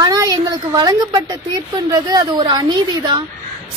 ஆனா எங்களுக்கு வழங்கப்பட்ட தீர்ப்புன்றது அது ஒரு அநீதி தான்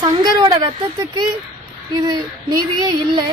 சங்கரோட ரத்தத்துக்கு இது நீதியே இல்லை.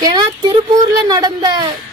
ஏன்னா திருப்பூர்ல நடந்த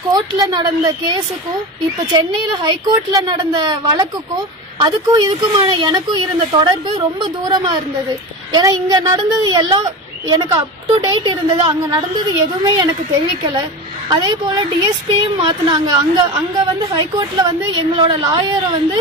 கோர்ட்ல நடந்த கேஸுக்கும் இப்ப சென்னையில ஹைகோர்ட்ல நடந்த வழக்குக்கும் அதுக்கும் இதுக்குமான எனக்கும் இருந்த தொடர்பு ரொம்ப தூரமா இருந்தது. ஏன்னா இங்க நடந்தது எல்லாம் எனக்கு அப் டு டேட் இருந்தது. அங்க நடந்தது எதுவுமே எனக்கு தெரிவிக்கல. அதே போல டிஎஸ்பியும் மாத்தினாங்க. அங்க அங்க வந்து ஹைகோர்ட்ல வந்து எங்களோட லாயரை வந்து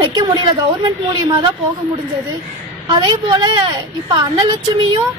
வைக்க முடியல. கவர்மெண்ட் மூலியமா தான் போக முடிஞ்சது. அதே போல இப்ப அன்னலட்சுமியும்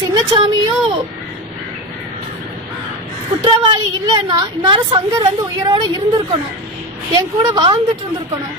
சின்னசாமியும் குற்றவாளி இல்லைன்னா இந்நேரம் சங்கர் வந்து உயிரோட இருந்திருக்கணும். என் கூட வாழ்ந்துட்டு இருந்திருக்கணும்.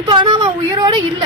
இப்ப ஆனா அவன் உயிரோட இல்ல.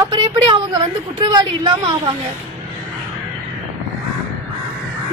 அப்புறம் எப்படி அவங்க வந்து குற்றவாளி இல்லாம ஆவாங்க?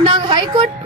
நாங்க ஹைகோர்ட்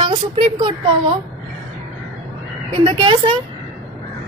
நாங்க சுப்ரீம் கோர்ட் போவோம். இந்த கேஸை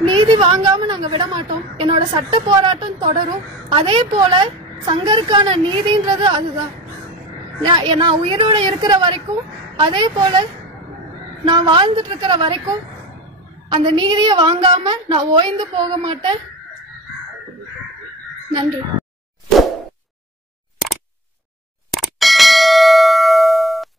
நீதி வாங்காம நாங்க விட மாட்டோம். என்னோட சட்ட போராட்டம் தொடரும். அதே போல சங்கருக்கான நீதின்றது அதுதான். நான் நான் உயிரோட இருக்கிற வரைக்கும் அதே போல நான் வாழ்ந்துட்டு இருக்கிற வரைக்கும் அந்த நீதியை வாங்காம நான் ஓய்ந்து போக மாட்டேன். நன்றி.